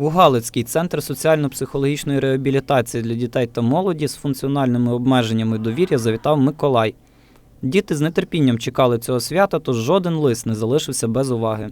У Галицький центр соціально-психологічної реабілітації для дітей та молоді з функціональними обмеженнями довір'я завітав Миколай. Діти з нетерпінням чекали цього свята, тож жоден лист не залишився без уваги.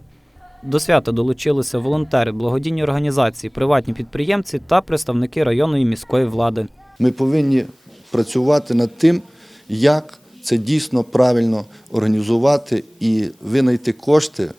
До свята долучилися волонтери, благодійні організації, приватні підприємці та представники районної міської влади. Ми повинні працювати над тим, як це дійсно правильно організувати і винайти кошти,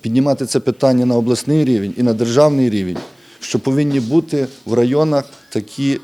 піднімати це питання на обласний рівень і на державний рівень, що повинні бути в районах такі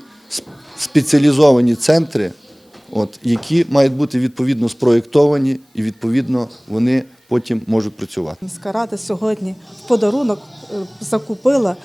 спеціалізовані центри, от, які мають бути відповідно спроєктовані і відповідно вони потім можуть працювати. Міська рада сьогодні в подарунок е, закупила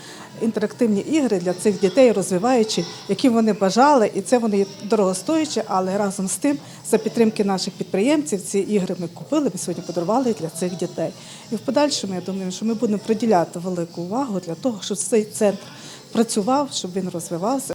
інтерактивні ігри для цих дітей, розвиваючи, які вони бажали, і це вони є дорогостоячі, але разом з тим, за підтримки наших підприємців, ці ігри ми купили, ми сьогодні подарували для цих дітей. І в подальшому я думаю, що ми будемо приділяти велику увагу для того, щоб цей центр працював, щоб він розвивався.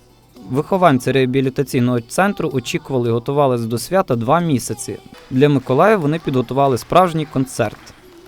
Вихованці реабілітаційного центру очікували і готувалися до свята два місяці. Для Миколая вони підготували справжній концерт.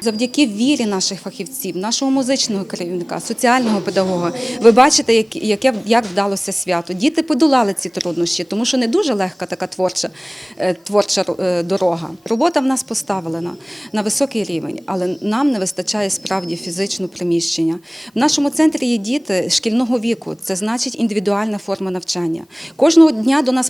Завдяки вірі наших фахівців, нашого музичного керівника, соціального педагога, ви бачите, як, яке, як вдалося свято. Діти подолали ці труднощі, тому що не дуже легка така творча, е, творча е, дорога. Робота в нас поставлена на високий рівень, але нам не вистачає справді фізичного приміщення. В нашому центрі є діти шкільного віку, це значить індивідуальна форма навчання. Кожного дня до нас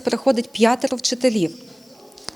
приходить п'ятеро вчителів.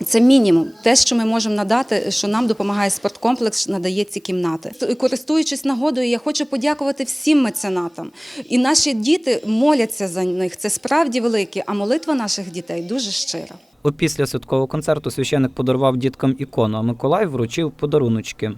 Це мінімум, те, що ми можемо надати, що нам допомагає спорткомплекс, надає ці кімнати. Користуючись нагодою, я хочу подякувати всім меценатам. І наші діти моляться за них. Це справді велике, а молитва наших дітей дуже щира. Опісля святкового концерту священик подарував діткам ікону, а Миколай вручив подаруночки.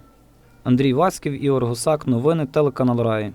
Андрій Васьків, Ігор Гусак, новини телеканал Раї.